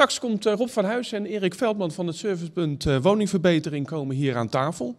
Straks komt Rob van Huis en Erik Veldman van het Servicepunt Woningverbetering komen hier aan tafel.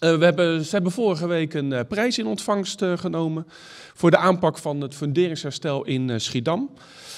Uh, we hebben, ze hebben vorige week een prijs in ontvangst genomen voor de aanpak van het funderingsherstel in Schiedam.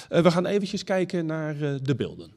we gaan eventjes kijken naar de beelden.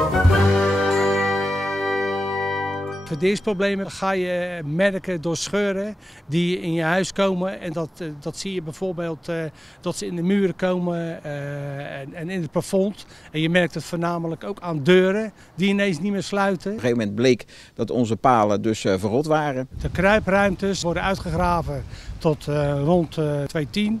Verderingsproblemen ga je merken door scheuren die in je huis komen. En dat, eh, dat zie je bijvoorbeeld uh, dat ze in de muren komen uh, en, en, in het plafond. En je merkt het voornamelijk ook aan deuren die ineens niet meer sluiten. Op een gegeven moment bleek dat onze palen dus uh, verrot waren. De kruipruimtes worden uitgegraven tot rond 210.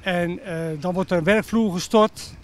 En dan wordt er een werkvloer gestort.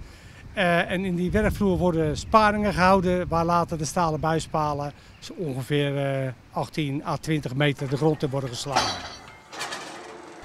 Uh, en in die werkvloer worden sparingen gehouden waar later de stalen buispalen ongeveer uh, 18 à 20 meter de grond in worden geslagen.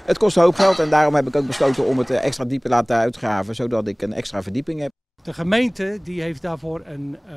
Het kost een hoop geld en daarom heb ik ook besloten om het eh, extra diep te laten uitgraven, zodat ik een extra verdieping heb. De gemeente die heeft daarvoor een uh,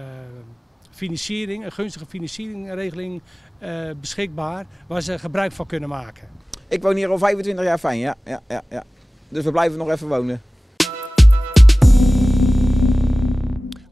financiering, een gunstige financieringsregeling uh, beschikbaar waar ze gebruik van kunnen maken. Ik woon hier al 25 jaar fijn, ja. ja, ja, ja. Dus we blijven nog even wonen.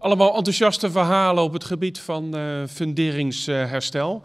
Allemaal enthousiaste verhalen op het gebied van uh, funderingsherstel.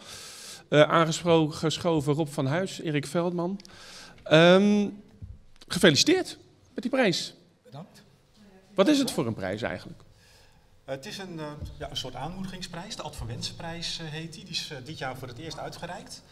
Uh, aangesproken, geschoven Rob van Huis, Erik Veldman. Um, gefeliciteerd met die prijs. Bedankt. Wat is het voor een prijs eigenlijk? Uh, het is een, uh, ja, een soort aanmoedigingsprijs. De Ad van Wensenprijs heet die. Die is dit jaar voor het eerst uitgereikt.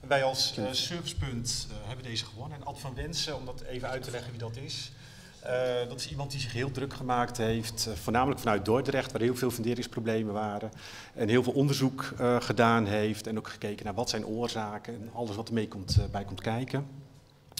Wij als servicepunt hebben deze gewonnen. En Ad van Wensen, om dat even uit te leggen wie dat is... Uh, dat is iemand die zich heel druk gemaakt heeft, uh, voornamelijk vanuit Dordrecht, waar heel veel funderingsproblemen waren. En heel veel onderzoek uh, gedaan heeft en ook gekeken naar wat zijn oorzaken en alles wat ermee komt, bij komt kijken.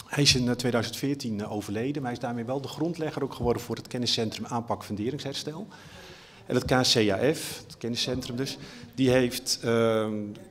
Hij is in 2014 overleden, maar hij is daarmee wel de grondlegger ook geworden voor het kenniscentrum aanpak funderingsherstel. En het KCAF, het kenniscentrum dus, die heeft uh,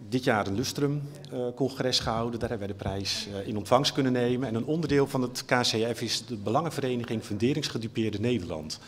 dit jaar een Lustrum-congres uh, gehouden. Daar hebben wij de prijs uh, in ontvangst kunnen nemen. En een onderdeel van het KCAF is de Belangenvereniging Funderingsgedupeerde Nederland.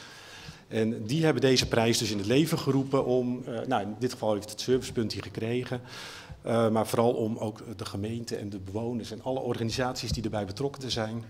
En die hebben deze prijs dus in het leven geroepen om, uh, nou in dit geval heeft het servicepunt hier gekregen, maar vooral om ook de gemeente en de bewoners en alle organisaties die erbij betrokken, zijn,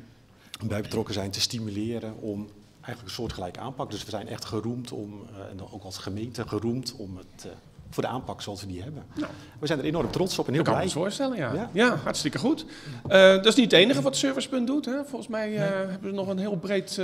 bij betrokken zijn te stimuleren om eigenlijk een soortgelijke aanpak. Dus we zijn echt geroemd om, uh, en ook als gemeente geroemd om het uh, voor de aanpak zoals we die hebben. Nou, we zijn er enorm trots op en heel blij. Ik kan me voorstellen, ja. ja. ja. hartstikke goed. Uh, dat is niet het enige wat Servicepunt doet. Hè. Volgens mij nee. hebben we nog een heel breed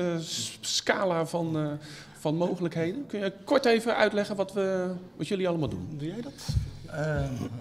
scala van, van mogelijkheden. Kun je kort even uitleggen wat, we, wat jullie allemaal doen? Doe jij dat?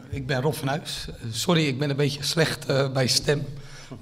ik ben Rob van Huis. Sorry, ik ben een beetje slecht bij stem.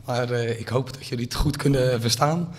Maar ik hoop dat jullie het goed kunnen verstaan.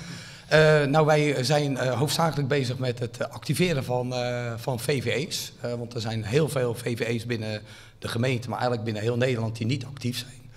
Uh, nou, wij zijn uh, hoofdzakelijk bezig met het activeren van, uh, van VVE's. want er zijn heel veel VVE's binnen de gemeente, maar eigenlijk binnen heel Nederland die niet actief zijn.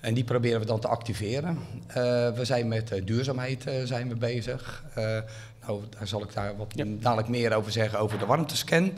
En die proberen we dan te activeren. we zijn met duurzaamheid zijn we bezig. nou, daar zal ik daar wat ja. dadelijk meer over zeggen, over de warmtescan.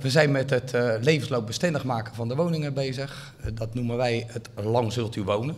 we zijn met het levensloopbestendig maken van de woningen bezig. dat noemen wij het lang zult u wonen.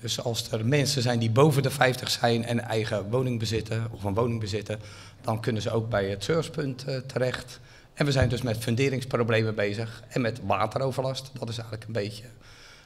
Dus als er mensen zijn die boven de 50 zijn en eigen woning bezitten of een woning bezitten, dan kunnen ze ook bij het servicepunt uh, terecht. En we zijn dus met funderingsproblemen bezig en met wateroverlast. Dat is eigenlijk een beetje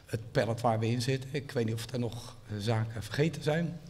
het pallet waar we in zitten. Ik weet niet of er nog zaken vergeten zijn.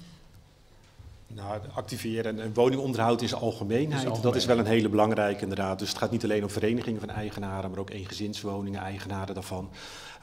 Nou, activeren en woningonderhoud in zijn algemeenheid, algemeen. dat is wel een hele belangrijke inderdaad. Dus het gaat niet alleen om verenigingen van eigenaren, maar ook eengezinswoningen, eigenaren daarvan.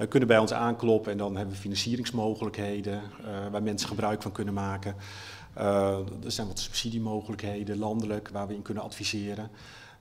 Uh, kunnen bij ons aankloppen en dan hebben we financieringsmogelijkheden uh, waar mensen gebruik van kunnen maken. Uh, er zijn wat subsidiemogelijkheden landelijk waar we in kunnen adviseren.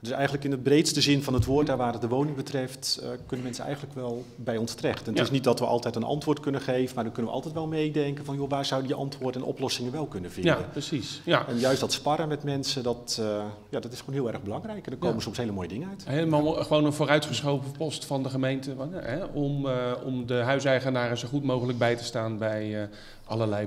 Dus eigenlijk in de breedste zin van het woord, daar waar het de woning betreft, uh, kunnen mensen eigenlijk wel bij ons terecht. En het ja. is niet dat we altijd een antwoord kunnen geven, maar dan kunnen we altijd wel meedenken van, joh, waar zouden die antwoorden en oplossingen wel kunnen vinden. Ja, precies. Ja. En juist dat sparren met mensen, dat, uh, ja, dat is gewoon heel erg belangrijk. En er komen ja. soms hele mooie dingen uit. Helemaal gewoon een vooruitgeschoven post van de gemeente hè, om, uh, om de huiseigenaren zo goed mogelijk bij te staan bij allerlei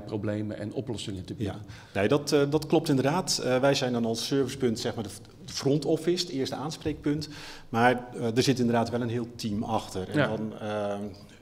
problemen en oplossingen te bieden. Ja, nee, dat, dat klopt inderdaad. Wij zijn dan als servicepunt zeg maar de front office, het eerste aanspreekpunt. Maar uh, er zit inderdaad wel een heel team achter. En ja. dan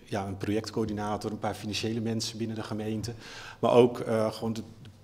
ja, een projectcoördinator, een paar financiële mensen binnen de gemeente. Maar ook gewoon de,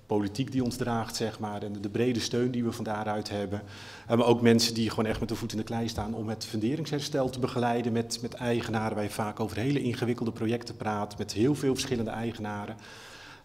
politiek die ons draagt, zeg maar, en de brede steun die we van daaruit hebben. Maar ook mensen die gewoon echt met de voet in de klei staan om het funderingsherstel te begeleiden met, met eigenaren. Waar je vaak over hele ingewikkelde projecten praat, met heel veel verschillende eigenaren.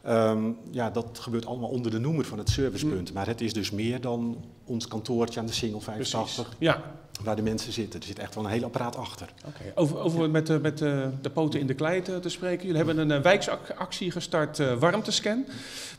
Ehm, ja, dat gebeurt allemaal onder de noemer van het servicepunt. Mm. Maar het is dus meer dan ons kantoortje aan de Singel Precies. 85, Ja, waar de mensen zitten. Er zit echt wel een heel apparaat achter. oké. Over, over met, de, met de, de poten in de klei te, te spreken. Jullie hebben een wijksactie gestart, eh, warmtescan.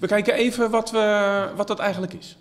We kijken even wat, we, wat dat eigenlijk is.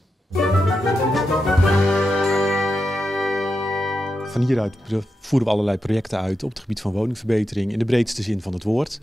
Van hieruit voeren we allerlei projecten uit op het gebied van woningverbetering in de breedste zin van het woord.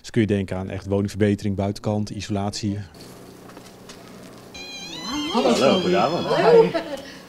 Dus kun je denken aan echt woningverbetering, buitenkant, isolatie. Hallo, goedenavond. Hallo.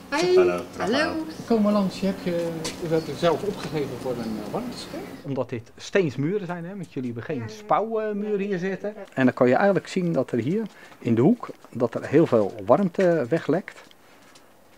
Hallo. Hallo. Komen langs, je hebt je u hebt er zelf opgegeven voor een uh, warmtescan. Omdat dit steensmuren zijn, hè, want jullie hebben geen spouwmuren hier zitten. En dan kan je eigenlijk zien dat er hier in de hoek, dat er heel veel warmte weglekt.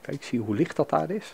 Kijk, zie je hoe licht dat daar is.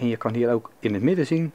En je kan hier ook in het midden zien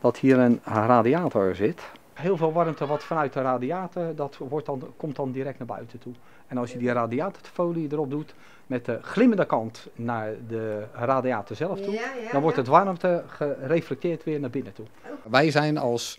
dat hier een radiator zit. Heel veel warmte wat vanuit de radiator, dat wordt dan, komt dan direct naar buiten toe. En als je die radiatorfolie erop doet, met de glimmende kant naar de radiator zelf toe, dan wordt het warmte gereflecteerd weer naar binnen toe. Wij zijn als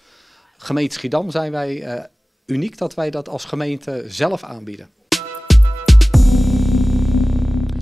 gemeente Schiedam zijn wij, eh, uniek dat wij dat als gemeente zelf aanbieden.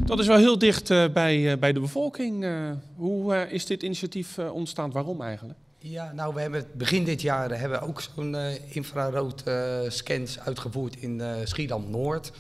Dat is wel heel dicht eh, bij, eh, bij de bevolking. Eh, hoe is dit initiatief ontstaan? Waarom eigenlijk? Ja, nou, we hebben begin dit jaar hebben ook zo'n infrarood scans uitgevoerd in Schiedam Noord.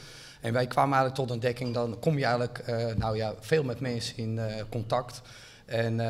En wij kwamen eigenlijk tot ontdekking, dan kom je eigenlijk nou ja, veel met mensen in contact. En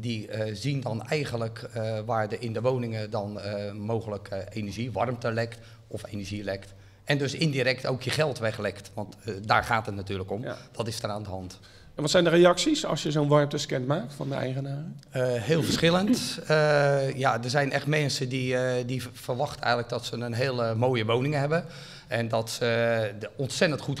die zien dan eigenlijk waar er in de woningen dan mogelijk energie, warmte lekt of energie lekt. En dus indirect ook je geld weglekt, want eh, daar gaat het natuurlijk om. Ja. Dat is er aan de hand. En wat zijn de reacties als je zo'n warmtescan maakt van de eigenaren? Eh, heel verschillend. Eh, ja, er zijn echt mensen die, die verwachten eigenlijk dat ze een hele mooie woning hebben. En dat ze ontzettend goed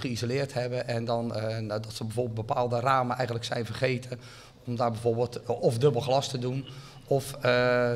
geïsoleerd hebben. En dan nou, dat ze bijvoorbeeld bepaalde ramen eigenlijk zijn vergeten. Om daar bijvoorbeeld eh, of dubbel glas te doen. Of eh,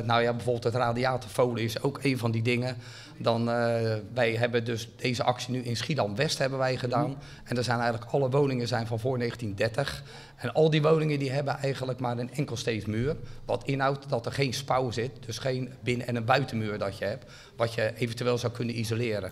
nou ja, bijvoorbeeld het radiatorfolie is ook een van die dingen. Dan, eh, wij hebben dus deze actie nu in Schiedam-West hebben wij gedaan. En er zijn eigenlijk alle woningen zijn van voor 1930. En al die woningen die hebben eigenlijk maar een enkel steeds muur. Wat inhoudt dat er geen spouw zit. Dus geen binnen- en een buitenmuur dat je hebt. Wat je eventueel zou kunnen isoleren.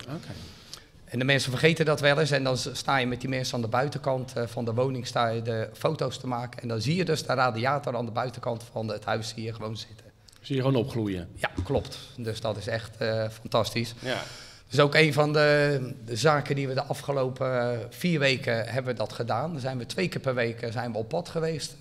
En de mensen vergeten dat wel eens. En dan sta je met die mensen aan de buitenkant eh, van de woning sta je de foto's te maken. En dan zie je dus de radiator aan de buitenkant van het huis je gewoon zitten. Zie je gewoon opgloeien. Ja, klopt. Dus dat is echt eh, fantastisch. Ja. Dat is ook een van de, de zaken die we de afgelopen eh, vier weken hebben dat gedaan. Dan zijn we twee keer per week zijn we op pad geweest.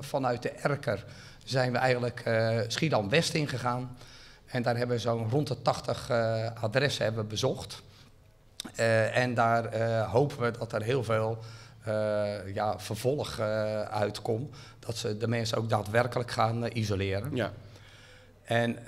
vanuit de Erker zijn we eigenlijk eh, Schiedam West ingegaan. En daar hebben we zo'n rond de 80 eh, adressen hebben bezocht. Eh, en daar eh, hopen we dat er heel veel eh, ja, vervolg uitkomt. Dat ze de mensen ook daadwerkelijk gaan isoleren. ja. En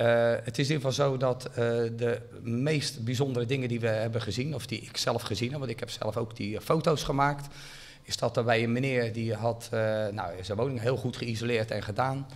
het is in ieder geval zo dat de meest bijzondere dingen die we hebben gezien, of die ik zelf gezien heb, want ik heb zelf ook die foto's gemaakt, is dat er bij een meneer die had nou, zijn woning heel goed geïsoleerd en gedaan.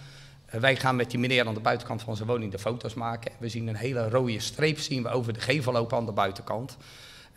Wij gaan met die meneer aan de buitenkant van zijn woning de foto's maken. We zien een hele rode streep zien we over de gevel lopen aan de buitenkant.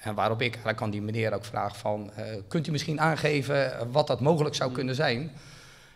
En waarop ik eigenlijk aan die meneer ook vraag van, eh, kunt u misschien aangeven wat dat mogelijk zou kunnen zijn?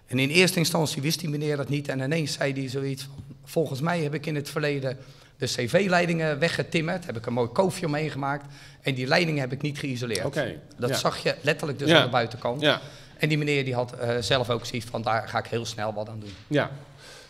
En in eerste instantie wist die meneer dat niet en ineens zei hij zoiets van, volgens mij heb ik in het verleden de cv-leidingen weggetimmerd, heb ik een mooi koofje omheen gemaakt en die leidingen heb ik niet geïsoleerd. Oké. Dat ja. zag je letterlijk dus Ja. aan de buitenkant. Ja. En die meneer die had eh, zelf ook zoiets van, daar ga ik heel snel wat aan doen. ja.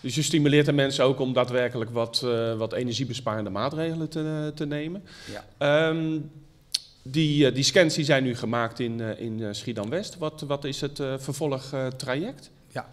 Dus je stimuleert de mensen ook om daadwerkelijk wat, eh, wat energiebesparende maatregelen te, te nemen. Ja. Ehm, die, eh, die scans die zijn nu gemaakt in, eh, in eh, Schiedam-West. Wat, wat is het vervolgtraject? Nou,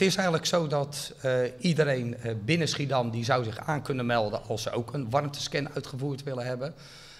het is eigenlijk zo dat iedereen binnen Schiedam die zou zich aan kunnen melden als ze ook een warmtescan uitgevoerd willen hebben.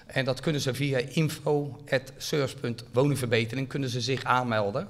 En dat kunnen ze via info.service.woningverbetering kunnen ze zich aanmelden.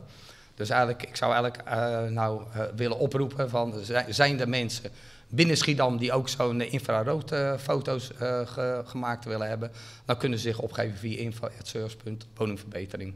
Dus eigenlijk, ik zou eigenlijk nou willen oproepen van, zi- zijn er mensen binnen Schiedam die ook zo'n infraroodfoto's eh, ge- gemaakt willen hebben, dan kunnen ze zich opgeven via info.service.woningverbetering.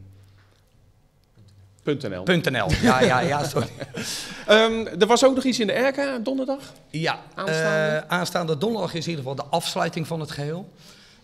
.nl. .nl. Ja, ja, ja, sorry. Ehm, er was ook nog iets in de Erken donderdag. Ja, Aanstaande? aanstaande? aanstaande donderdag is in ieder geval de afsluiting van het geheel.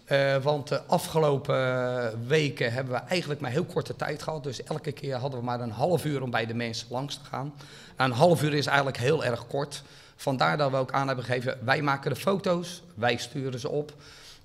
Eh, want de afgelopen weken hebben we eigenlijk maar heel korte tijd gehad. Dus elke keer hadden we maar een half uur om bij de mensen langs te gaan. En een half uur is eigenlijk heel erg kort. Vandaar dat we ook aan hebben gegeven, wij maken de foto's, wij sturen ze op.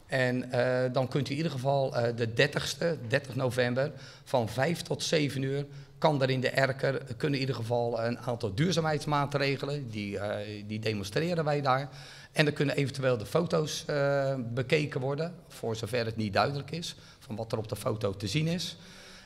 En eh, dan kunt u in ieder geval eh, de 30ste, 30 november, van 5 tot 7 uur kan er in de Erker, kunnen in ieder geval een aantal duurzaamheidsmaatregelen, die, eh, die demonstreren wij daar. En dan kunnen eventueel de foto's bekeken worden, voor zover het niet duidelijk is, van wat er op de foto te zien is.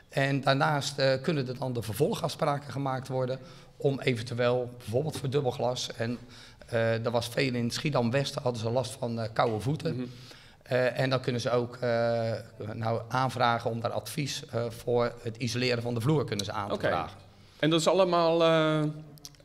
En daarnaast kunnen er dan de vervolgafspraken gemaakt worden om eventueel, bijvoorbeeld voor dubbelglas, en eh er was veel in Schiedam-West, hadden ze last van eh, koude voeten. Mhm. Eh, en dan kunnen ze ook nou, aanvragen om daar advies voor het isoleren van de vloer kunnen ze aan te Oké. vragen. En dat is allemaal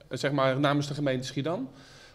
zeg maar namens de gemeente Schiedam.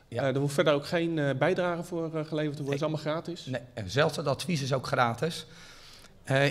Ja. Er hoeft verder ook geen bijdrage voor geleverd te worden. Nee. is allemaal gratis. Nee, en zelfs het advies is ook gratis.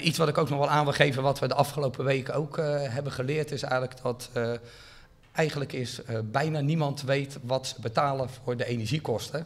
Iets wat ik ook nog wel aan wil geven, wat we de afgelopen weken ook hebben geleerd, is eigenlijk dat eigenlijk is eh, bijna niemand weet wat ze betalen voor de energiekosten.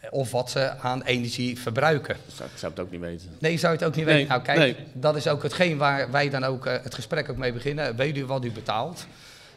eh, Of wat ze aan energie verbruiken. Ik zou, het ook niet weten. Nee, je zou het ook niet Nee, weten. Nou, kijk, nee. dat is ook hetgeen waar wij dan ook eh, het gesprek ook mee beginnen. Weet u wat u betaalt?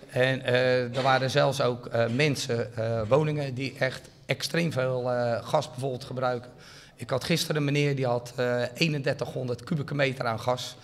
En eh, er waren zelfs ook eh, mensen, eh, woningen, die echt extreem veel eh, gas bijvoorbeeld gebruiken. Ik had gisteren een meneer die had eh 3100 kubieke meter aan gas.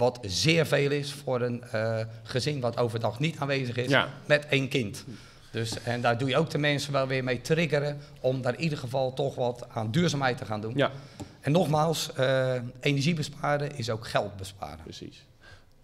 Wat zeer veel is voor een eh, gezin wat overdag niet aanwezig is Ja. met één kind. Dus, en daar doe je ook de mensen wel weer mee triggeren om daar in ieder geval toch wat aan duurzaamheid te gaan doen. Ja, En nogmaals, eh, energie besparen is ook geld besparen. precies.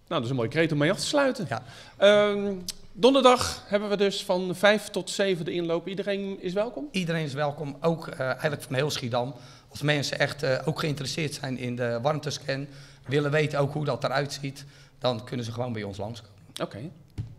Nou, dat is een mooie kreet om mee af te sluiten. Ja. Ehm, donderdag hebben we dus van 5 tot 7 de inloop. Iedereen is welkom? Iedereen is welkom, ook eh, eigenlijk van heel Schiedam. Als mensen echt ook geïnteresseerd zijn in de warmtescan, willen weten ook hoe dat eruit ziet, dan kunnen ze gewoon bij ons langskomen. Oké.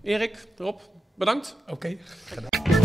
Erik, erop. Bedankt. Oké, gedaan.